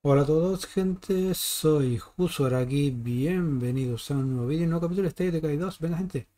Hola a todos gente, soy Jusor aquí, bienvenidos a un nuevo vídeo, un nuevo capítulo de State de 2 Venga gente,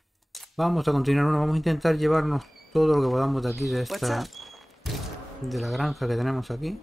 vamos a continuar uno, vamos a intentar llevarnos todo lo que podamos de aquí, de esta... De la granja que tenemos aquí,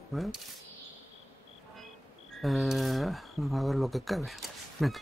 eh, vamos a ver lo que cabe. Venga.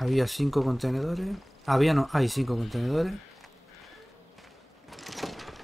Había cinco contenedores, había no, hay cinco contenedores.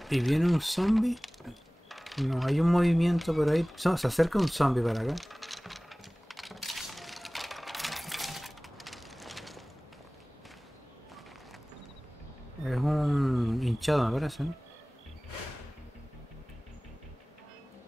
Y viene un zombie. No, hay un movimiento por ahí. Se acerca un zombie para acá. Es un hinchado, me parece, ¿no?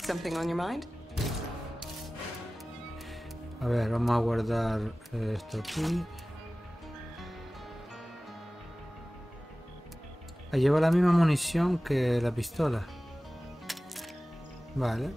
Something on your mind? A ver, vamos a guardar esto aquí. Lleva la misma munición que la pistola. Vale.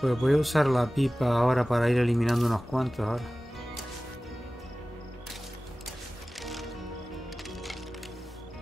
Pues voy a usar la pipa ahora para ir eliminando unos cuantos ahora.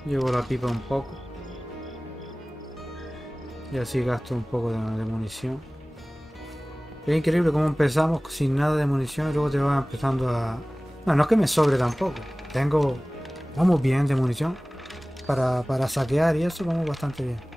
Llevo la pipa un poco. Y así gasto un poco de, munición. Es increíble cómo empezamos sin nada de munición y luego te va empezando a... Bueno, no es que me sobre tampoco. Tengo... Vamos bien de munición. Para, para saquear y eso vamos bastante bien.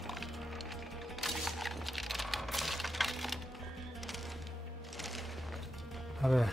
A ver.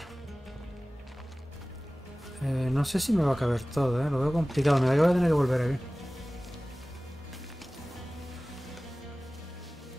Eh, no sé si me va a caber todo, ¿eh? Lo veo complicado. Me da que voy a tener que volver aquí.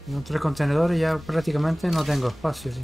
Tengo tres contenedores y ya prácticamente no tengo espacio, sí.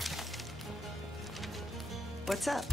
What's up?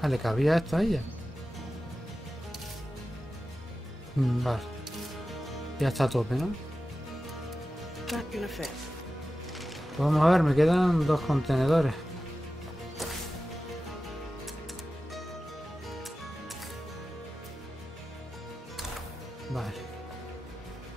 Ah, le cabía esto a ella. Mm, vale. Ya está a tope, ¿no? Vamos a ver, me quedan dos contenedores. Vale.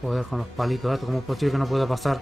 Joder, con los palitos, ¿eh? ¿cómo es posible que no pueda pasar?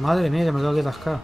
Madre mía, me tengo que atascar.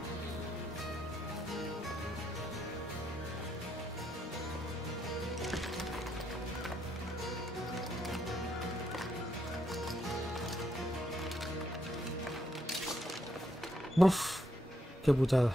Qué putada.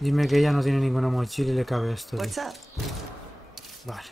Dime que ella no tiene ninguna mochila y le cabe esto. Vale.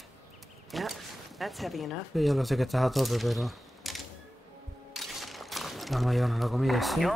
Yo ya lo sé que estás a tope, pero... Vamos a llevarnos la comida, sí.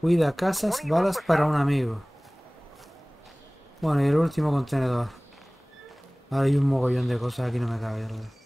Cuida casas, balas para un amigo. Bueno, y el último contenedor. Ahora hay un mogollón de cosas aquí, no me cabe, ¿verdad?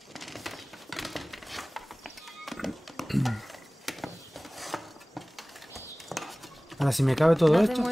Ahora, si me cabe todo esto...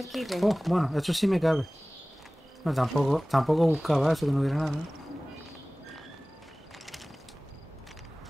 Oh, bueno, esto sí me cabe. No, tampoco, tampoco buscaba eso, que no hubiera nada.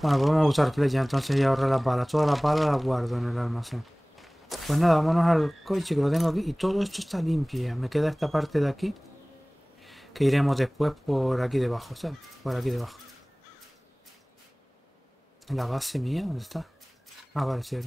Bueno, pues vamos a usar flecha, entonces ya ahorré las balas. Todas las balas las guardo en el almacén. Pues nada, vámonos al coche que lo tengo aquí. Y todo esto está limpio Me queda esta parte de aquí. Que iremos después por aquí debajo, ¿sabes? Por aquí debajo. La base mía, ¿dónde está? Ah, vale, sí.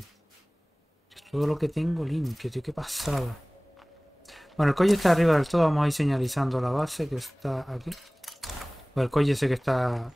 Todo lo que tengo limpio, tío, qué pasada. Bueno, el coche está arriba del todo, vamos a ir señalizando la base que está aquí. O el coche ese que está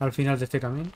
al final de este camino.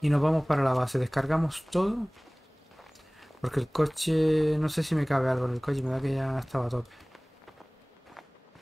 Y nos vamos para la base, descargamos todo. Porque el coche, no sé si me cabe algo en el coche, me da que ya estaba a tope.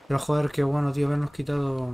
Pero joder, qué bueno, tío, habernos quitado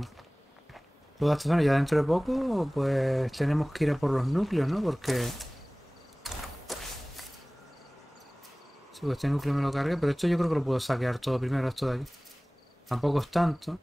toda esta zona. Ya dentro de poco, pues tenemos que ir a por los núcleos, ¿no? Porque Sí, pues este núcleo me lo cargué, pero esto yo creo que lo puedo saquear todo primero, esto de aquí. Tampoco es tanto.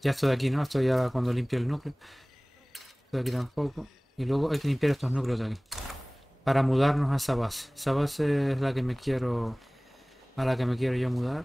Ya esto de aquí, ¿no? Esto ya cuando limpio el núcleo. Esto de aquí tampoco. Y luego hay que limpiar estos núcleos de aquí. Para mudarnos a esa base. Esa base es la que me quiero... A la que me quiero yo mudar.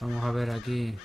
Vamos a ver aquí.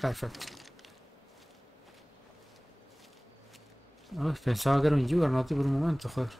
Perfecto. pensaba que era un Juggernaut por un momento, joder.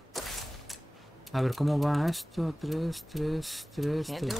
A ver, ¿cómo va esto? 3, 3, 3, 3.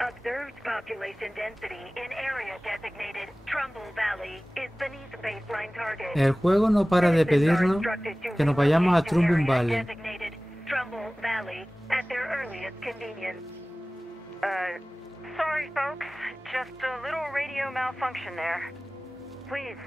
Observed population density in area designated Trumbull Valley is beneath baseline target. El juego no para de pedirnos que nos vayamos a Valley. Trumbull Valley at their earliest convenience. Uh, sorry folks, just a little radio malfunction there. Please,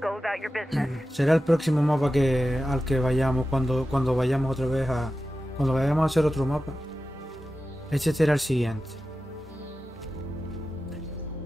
go about your business. Será el próximo mapa que al que vayamos cuando, cuando vayamos otra vez a... Cuando vayamos a hacer otro mapa. Este será el siguiente.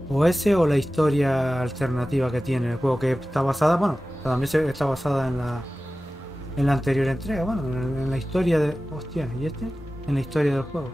O ese o la historia alternativa que tiene el juego, que está basada, bueno, también está basada en la en la anterior entrega, bueno, en, en la historia de. Hostia, ¿y este? En la historia del juego.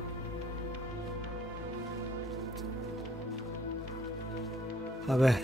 A ver.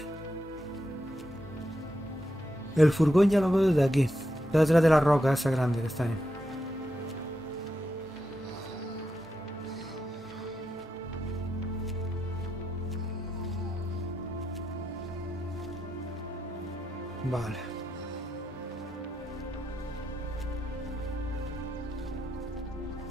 El furgón ya lo veo desde aquí. Está detrás de la roca esa grande que está ahí. Vale.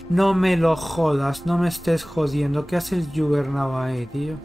No me lo jodas, no me estés jodiendo. ¿Qué hace el Juggernaut ahí, tío?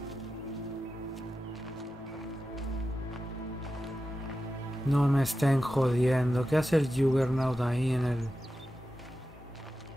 No me estén jodiendo. ¿Qué hace el Juggernaut ahí en el...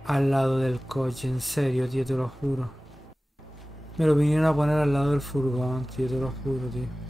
Al lado del coche? En serio, tío, te lo juro. Me lo vinieron a poner al lado del furgón, tío, te lo juro, tío.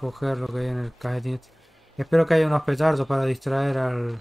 Coger lo que hay en el cajetín. este. Espero que haya unos petardos para distraer al...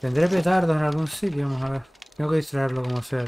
¿Tendré petardos en algún sitio? Vamos a ver. Tengo que distraerlo como sea.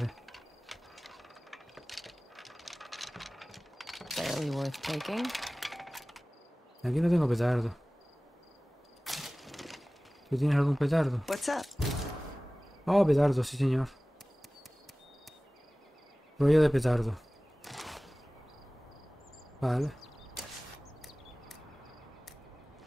Aquí no tengo petardo. ¿Tú tienes algún petardo? What's up? Oh, petardo, sí señor. Rollo de petardo. Vale.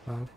Vale.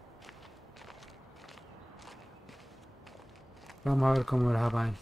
Vamos a ver cómo las apaño.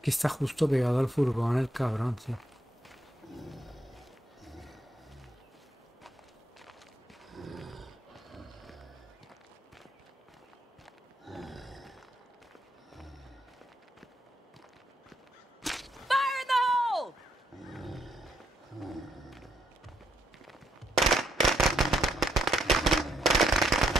Que está justo pegado al furgón el cabrón, tío.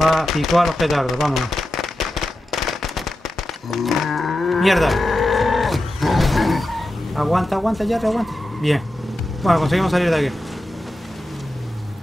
Va, picó a los petardos, vámonos. ¡Mierda! Aguanta, aguanta, ya, aguanta. Bien. Bueno, conseguimos salir de aquí.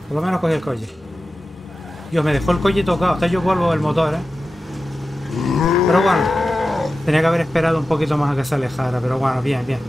Por lo menos cogí el coche. Dios, me dejó el coche tocado. Está yo polvo el motor, ¿eh? Pero bueno. Tenía que haber esperado un poquito más a que se alejara. Pero bueno, bien, bien.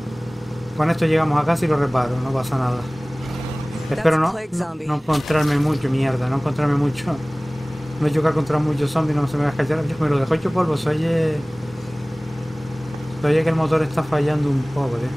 Con esto llegamos a casa y lo reparo. No pasa nada. Espero no, no, no encontrarme mucho, mierda. No encontrarme mucho. No chocar contra muchos zombies, no se me va a escallar. Dios, me lo dejó hecho polvo. Se oye... Se oye que el motor está fallando un poco, tío.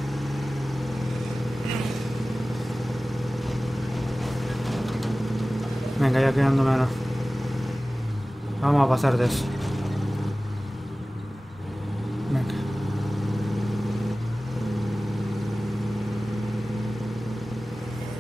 Venga, ya quedando menos. Vamos a pasar de eso. Venga.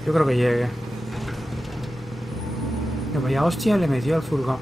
Yo creo que llegue. Que vaya hostia le metió al furgón.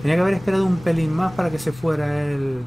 Tenía que haber esperado un pelín más para que se fuera él.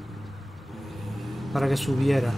Para que subiera.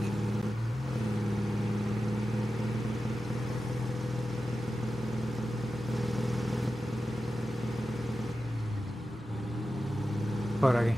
Por aquí.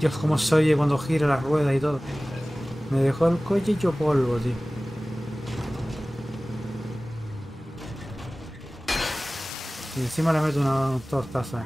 Dios, cómo se oye cuando gira la rueda y todo. Me dejó el coche hecho polvo, tío. Y encima le meto una tortaza.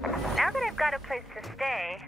Now that I've got a place to stay,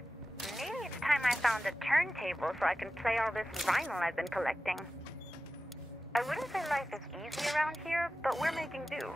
maybe it's time I found a turntable so I can play all this vinyl I've been collecting. I wouldn't say life is easy around here, but we're making do.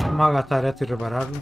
Vamos a gastar esto y repararlo.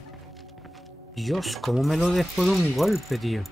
Dios, cómo me lo dejo de un golpe, tío.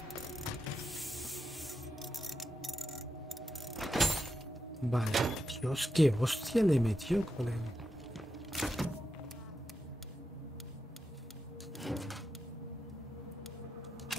Vale. Dios, qué hostia le metió, colega.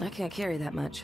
I can't carry that much.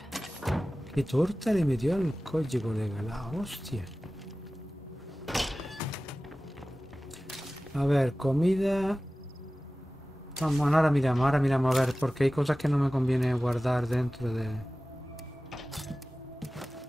Qué torta le metió al coche, colega. La hostia. A ver, comida. Vamos, ahora miramos, ahora miramos a ver, porque hay cosas que no me conviene guardar dentro de.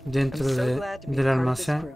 Dentro de- del almacén.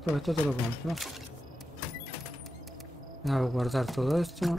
Compro, esto te lo compro. Voy a guardar todo esto.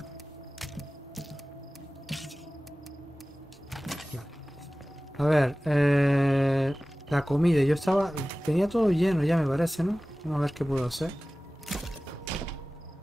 A ver, eh, la comida, yo estaba... Tenía todo lleno ya me parece, ¿no? Vamos a ver qué puedo hacer.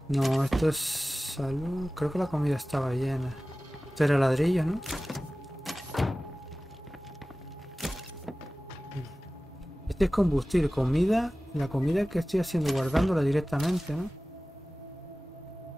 No, esto es salud. Creo que la comida estaba llena. Esto era ladrillo, ¿no? Este es combustible, comida, la comida que estoy haciendo guardándola directamente, ¿no?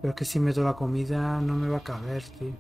Pero es que si meto la comida no me va a caber, tío.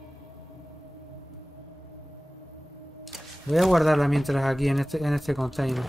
Voy a guardarla mientras aquí en este, en este container.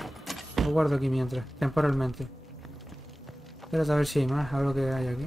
Lo guardo aquí mientras, temporalmente. Espérate a ver si hay más, a ver lo que hay aquí.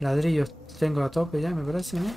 Ladrillos tengo a tope ya, me parece, ¿no?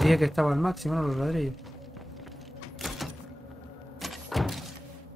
Dije que estaba al máximo, ¿no? Los ladrillos.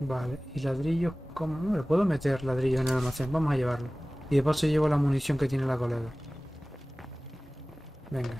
Vale, y ladrillos, ¿cómo? No le puedo meter ladrillos en el almacén, vamos a llevarlo. Y de paso llevo la munición que tiene la colega. Venga.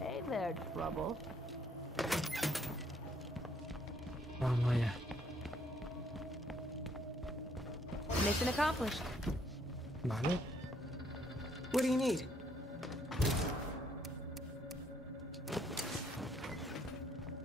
Hey there, Trouble. Vamos allá. Mission accomplished. Vale. What do you need?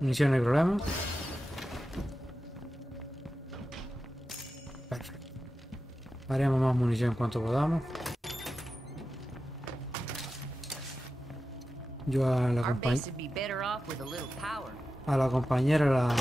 Munición no hay problema. Perfecto. Haremos más munición en cuanto podamos. Yo a la, Our compa- base would be better off with a little power. a la compañera la...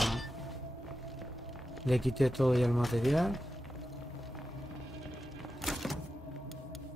le quité todo ya el material.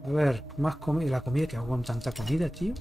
A ver, más comida. La comida que hago con tanta comida, tío.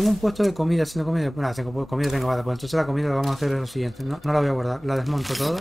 Tengo un puesto de comida haciendo comida. Bueno, tengo comida, tengo vale. Pues entonces la comida lo vamos a hacer es lo siguiente. No, no la voy a guardar, la desmonto toda.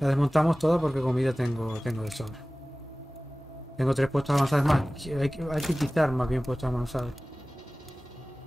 La desmontamos toda porque comida tengo, tengo de sobra. Tengo tres puestos avanzados más. Hay que, hay que quitar más bien puestos avanzados.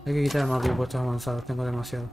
Hay que quitar más bien puestos avanzados. Tengo demasiado.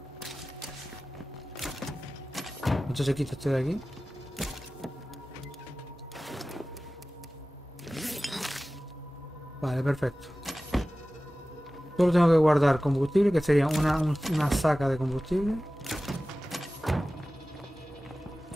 Entonces quito este de aquí. Vale, perfecto. Solo tengo que guardar combustible, que sería una, un- una saca de combustible.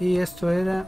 Y esto era...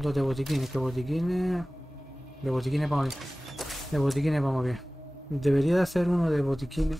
Dos de botiquines, que botiquines... De botiquines vamos bien. De botiquines vamos bien. Debería de hacer uno de botiquines...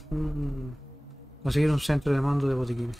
Conseguir un centro de mando de botiquines.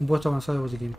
Un puesto avanzado de botiquines.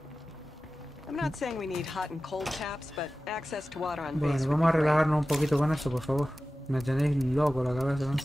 Bueno, vamos a relajarnos un poquito con eso, por favor. Me tenéis loco la cabeza. ¿no?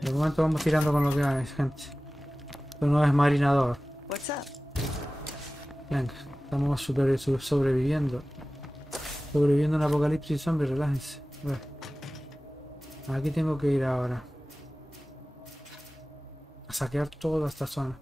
De momento vamos tirando con lo que hay, gente. Esto no es marinador. Venga, estamos super- su- sobreviviendo. Sobreviviendo en apocalipsis zombie, relájense. A ver. Aquí tengo que ir ahora. A saquear toda esta zona.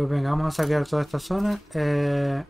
Pues venga, vamos a saquear toda esta zona. Eh,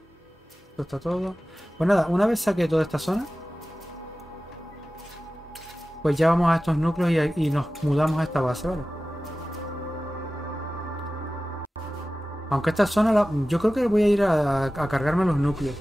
esto está todo. Pues nada, una vez saqué toda esta zona, pues ya vamos a estos núcleos y, y nos mudamos a esta base, ¿vale? Aunque esta zona, la- yo creo que voy a ir a, a cargarme los núcleos.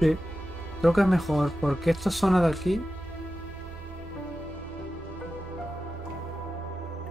Sí. Creo que es mejor, porque esta zona de aquí...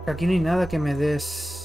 Aquí no hay nada que me des...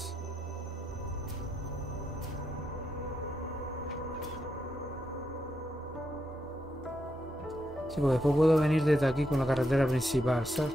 Después puedo venir desde aquí con la carretera principal, ¿sabes?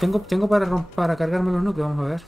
Tengo, tengo para, para cargarme los núcleos, vamos a ver.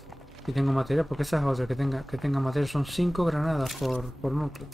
Si tengo material, porque esas otras que tenga, que tenga material son 5 granadas por, por núcleo.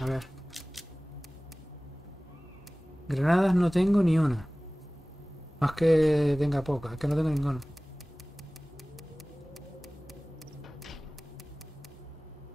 A ver. Granadas no tengo ni una. Más que tenga pocas, es que no tengo ninguna.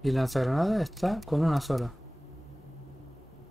Y lanzagranadas está con una sola.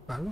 Vale.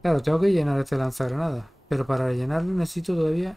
Claro, tengo que llenar este lanzagranadas. Pero para llenarlo necesito todavía...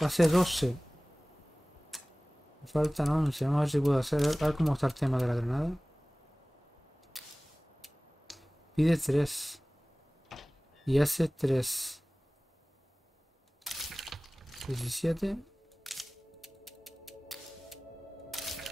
Base 12. Me faltan 11. Vamos a ver si puedo hacer... A ver cómo está el tema de la granada. Pide 3. Y hace 3. 17.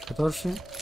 14.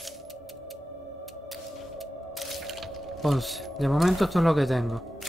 11. De momento esto es lo que tengo.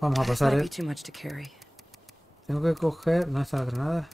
Vamos a pasar el... Tengo que coger... ¿Dónde está la granada?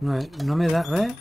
No, no me da... ¿Ves?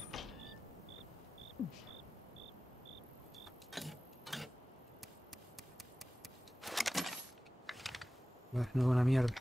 No es una mierda.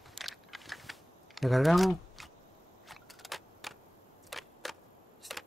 Recargamos.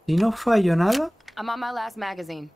Si no fallo nada, I'm on my last magazine.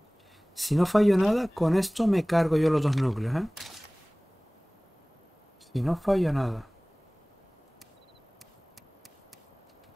si no fallo nada, con esto me cargo yo los dos núcleos, ¿eh? Si no fallo nada.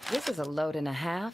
This is a load and a half.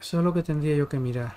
Eso es lo que tendría yo que mirar.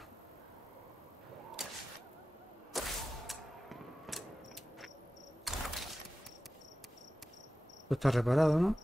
Esto está reparado, ¿no?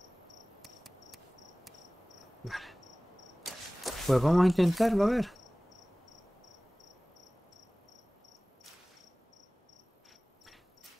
Pues vamos a intentarlo, a ver.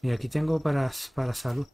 Y aquí tengo para, para salud.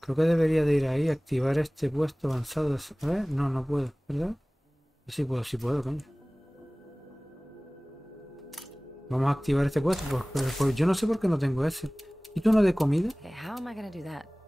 Creo que debería de ir ahí, activar este puesto avanzado. A ver, no, no puedo, ¿verdad? Sí puedo, sí puedo, coño. Vamos a activar este puesto. Pues, pues- pues yo no sé por qué no tengo ese. Quito uno de comida.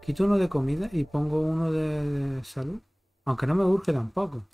Quito uno de comida y pongo uno de, de salud. Aunque no me urge tampoco.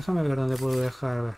Déjame ver dónde puedo dejar. A ver.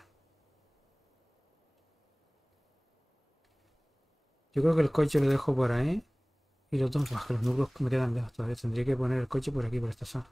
Yo creo que el coche lo dejo por ahí. Y los dos, que los núcleos me quedan lejos todavía. Tendría que poner el coche por aquí, por esta zona.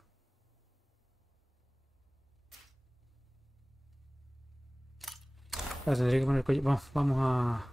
Ah, tendría que poner el coche. Vamos, vamos a.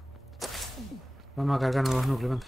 Vamos a cargarnos los núcleos, venga.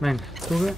Venga, sube.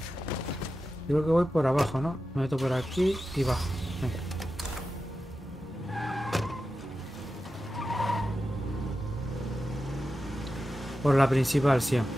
Yo creo que voy por abajo, ¿no? Me meto por aquí y bajo. Venga. Por la principal siempre.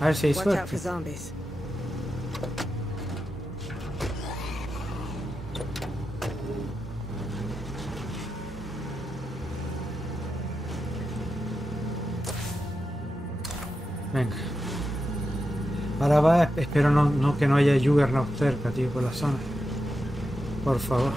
A ver si hay suerte. Espero no, no que no haya Juggernaut cerca, tío, por la zona. Por favor.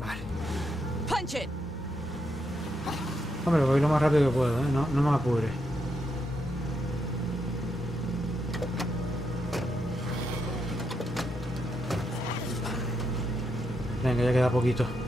Vale. Punch it! Hombre, voy lo más rápido que puedo, ¿eh? No, no me apure. Venga, ya queda poquito.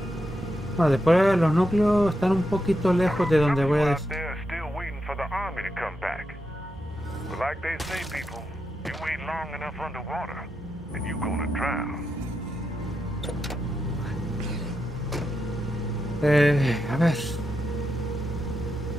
Bueno, después los núcleos están un poquito lejos de donde voy a... Eh, a ver.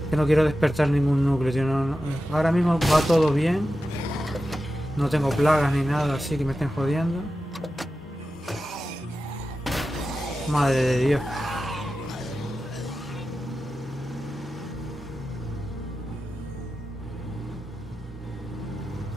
Que no quiero despertar ningún núcleo, tío. no- no- Ahora mismo va todo bien. No tengo plagas ni nada así que me estén jodiendo. Madre de Dios.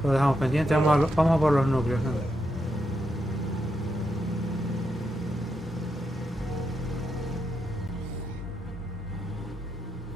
Lo dejamos pendiente, vamos a, lo- vamos a por los núcleos. venga.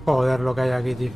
Joder lo que hay aquí, tío.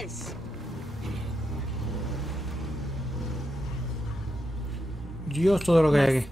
Nice! Dios, todo lo que hay aquí.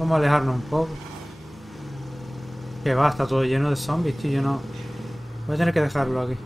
Vamos a alejarnos un poco. Que va, está todo lleno de zombies, tío. Yo no... Voy a tener que dejarlo aquí.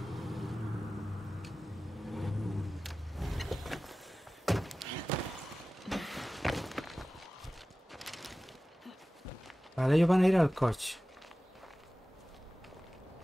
Vale, ellos van a ir al coche.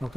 Ok.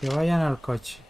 Que vayan al coche.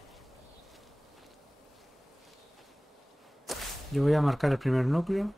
Yo voy a marcar el primer núcleo.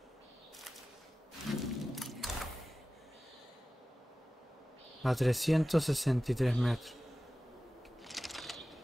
A 363 metros.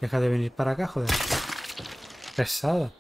Deja de venir para acá, joder. Pesada.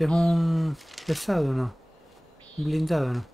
¿Es un pesado no? ¿Un blindado no?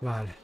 Vale.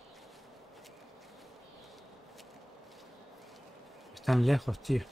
Están lejos, tío.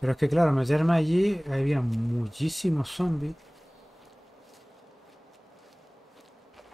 Pero es que claro, meterme allí había muchísimos zombies.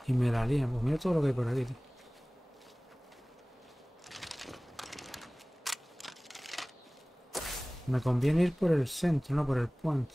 Y me la lían. Pues mira todo lo que hay por aquí, tío. Me conviene ir por el centro, no por el puente.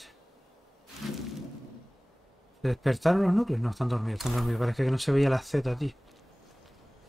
¿Se despertaron los núcleos? No, están dormidos, están dormidos. Parece que no se veía la Z, tío.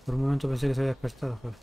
Por un momento pensé que se había despertado, joder.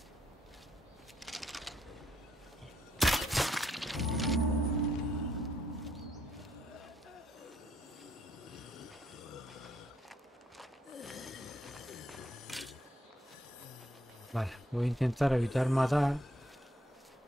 Vale, voy a intentar evitar matar.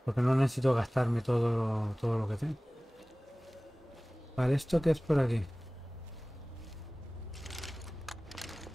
Porque no necesito gastarme todo todo lo que tengo. Vale, ¿esto qué es por aquí?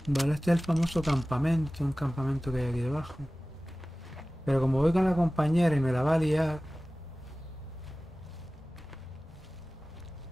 Vale, este es el famoso campamento, un campamento que hay aquí debajo. Pero como voy con la compañera y me la va a liar...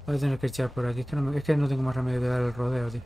Voy a tener que echar por aquí. Es que no, es que no tengo más remedio que dar el rodeo, tío.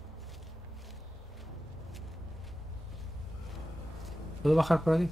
¿Puedo bajar por aquí?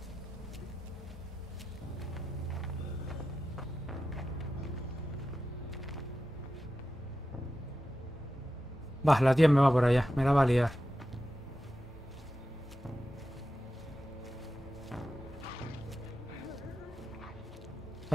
Va, la tía me va por allá. Me la va a liar.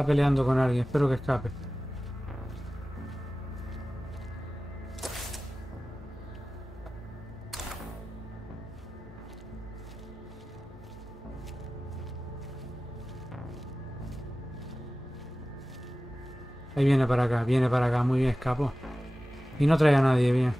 Está peleando con alguien. Espero que escape. Ahí viene para acá, viene para acá, muy bien, escapó. Y no trae a nadie, bien.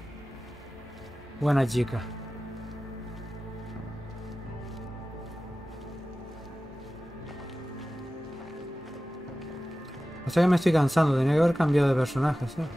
Buena chica. O que me estoy cansando, tenía que haber cambiado de personaje, ¿sabes?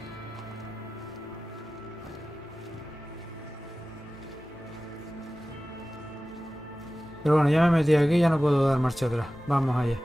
Pero bueno, ya me metí aquí, ya no puedo dar marcha atrás. Vamos allá.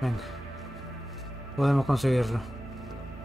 Venga. Podemos conseguirlo.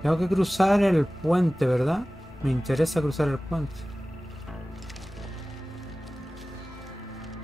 Tengo que cruzar el puente, ¿verdad? Me interesa cruzar el puente.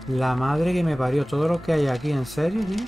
La madre que me parió. Todo lo que hay aquí, ¿en serio, tío?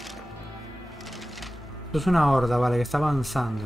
Esto es una horda, vale, que está avanzando.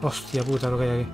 Hostia puta lo que hay aquí.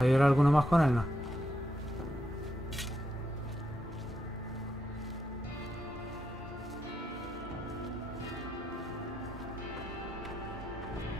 ¿Hay alguno más con él? No.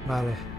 Vale.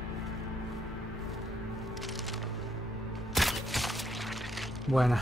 Buena.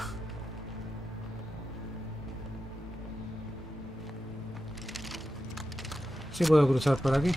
Sí puedo cruzar por aquí.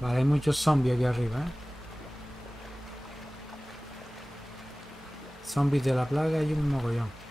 Vale, hay muchos zombies aquí arriba, ¿eh? Zombies de la plaga y un mogollón.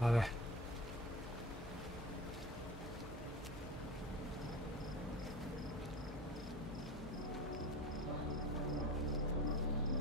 A ver.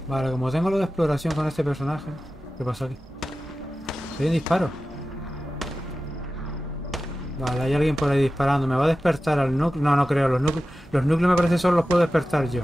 Vale, como tengo lo de exploración con este personaje. ¿Qué pasa aquí? ¿Hay un disparo? Vale, hay alguien por ahí disparando. ¿Me va a despertar al núcleo? No, no creo. Los, núcleos los núcleos me parece solo los puedo despertar yo.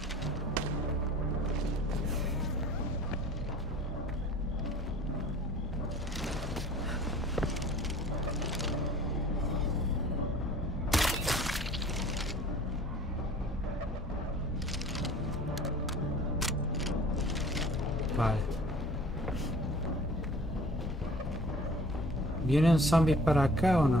¿Vienen zombies para acá o no?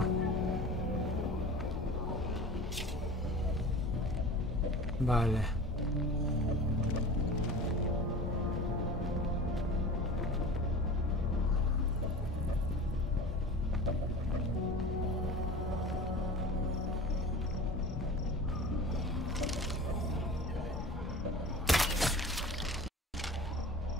Vale.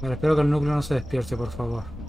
Vale, espero que el núcleo no se despierte, por favor.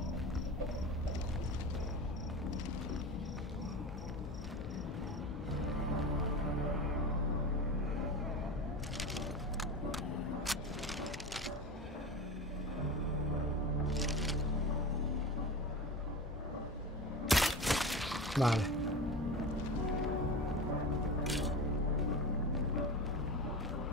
Vale.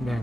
Venga.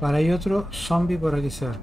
Vale, hay otro zombie por aquí cerca.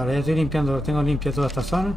Vale, ya estoy limpiando, tengo limpia toda esta zona.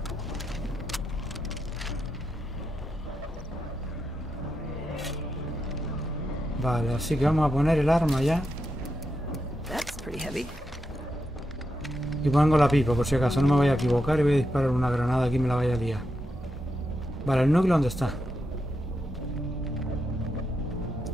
Vale, así que vamos a poner el arma ya. Y pongo la pipa, por si acaso no me vaya a equivocar y voy a disparar una granada aquí y me la vaya a liar. Vale, el núcleo ¿dónde está?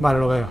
Vale, lo veo.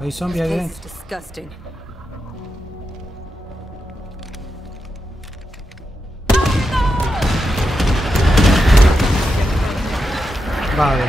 Hay zombies ahí dentro. Vale.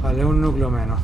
Vale, un núcleo menos.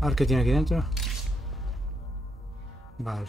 A ver qué tiene aquí dentro. Vale.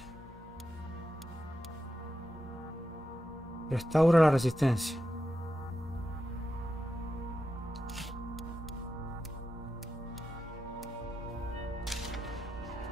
Restaura la resistencia.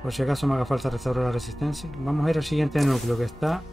Por si acaso me haga falta restaurar la resistencia. Vamos a ir al siguiente núcleo que está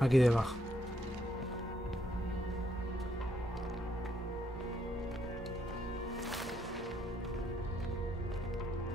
aquí debajo.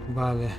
Vale.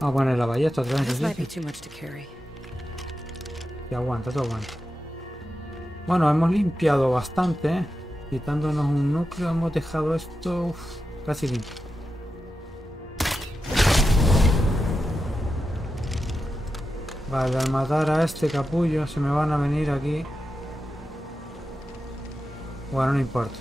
Vamos a poner la ballesta otra vez. Y aguanta, tú aguanta. Bueno, hemos limpiado bastante, ¿eh? Quitándonos un núcleo, hemos dejado esto uf, casi limpio. Vale, al matar a este capullo se me van a venir aquí. Bueno, no importa.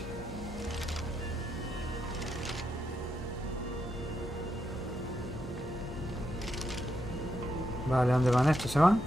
Vale, ¿dónde van estos? ¿Se van?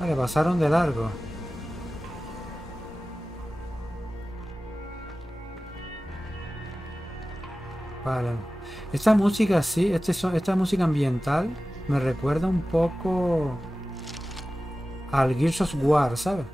Vale, pasaron de largo. Esta música sí, este so- esta música ambiental me recuerda un poco al Gears of War, ¿sabes?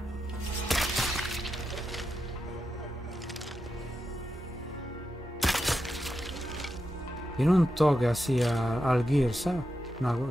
Tiene un toque así a- al Gears, ¿sabes?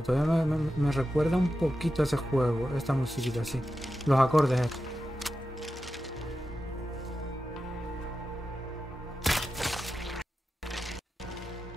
Todavía me recuerda un poquito a ese juego, esta musiquita así. Los acordes estos.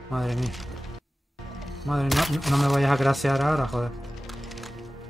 Madre mía. Madre, no, no me vayas a grasear ahora, joder.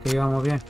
Que íbamos bien.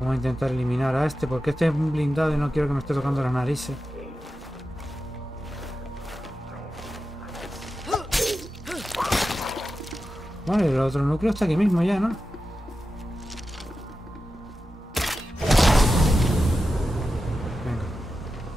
Vamos a intentar eliminar a este, porque este es un blindado y no quiero que me esté tocando las narices. Vale, el otro núcleo está aquí mismo ya, ¿no? Venga.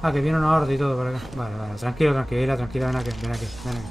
Ah, que viene una horda y todo por acá. Vale, vale, tranquilo, tranquila, tranquila, ven aquí, ven aquí, ven aquí.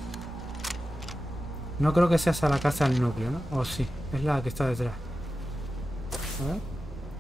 No creo que sea esa la casa del núcleo, ¿no? O sí, es la que está detrás. A ver.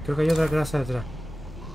Creo que hay otra casa detrás.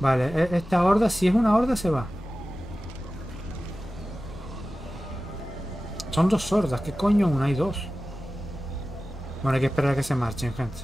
Vale, e- esta horda, si es una horda, se va. Son dos hordas, ¿qué coño? Una y dos. Bueno, hay que esperar a que se marchen, gente.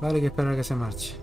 Vale, hay que esperar a que se marche.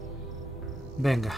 Venga.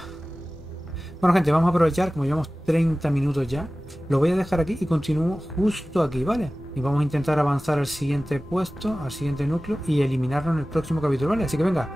Bueno, gente, vamos a aprovechar, como llevamos 30 minutos ya. Lo voy a dejar aquí y continúo justo aquí, ¿vale? Y vamos a intentar avanzar al siguiente puesto, al siguiente núcleo y eliminarlo en el próximo capítulo, ¿vale? Así que venga,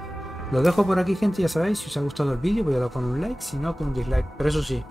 lo dejo por aquí, gente, ya sabéis. Si os ha gustado el vídeo, voy a darlo con un like, si no, con un dislike. Pero eso sí,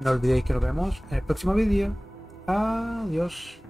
no olvidéis que nos vemos en el próximo vídeo. Adiós.